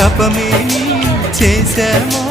తపమేమి చేశామో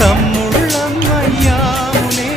తమ్ముళ్ళమ్మయ్యామునే.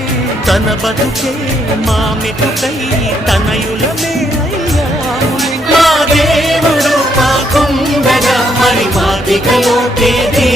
తన బతుకే మామిటుకై తనయులమే అయ్యాములే. మా దేవుడు మాకుండగా మరి మాదికలోటేది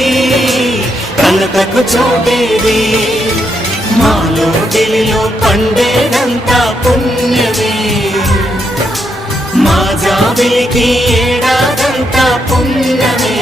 కలతకు చోటేది మాలో గిలిలో పండేదంతా పుణ్యమే. మా జాబిలికి ఏడాదంతా పుణ్యమే.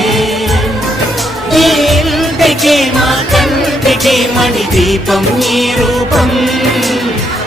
కంటికి మణి దీపం నీ రూపం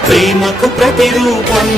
ప్రేమకు ప్రతిరూపం.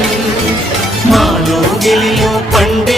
మాలో గిలిలో పండే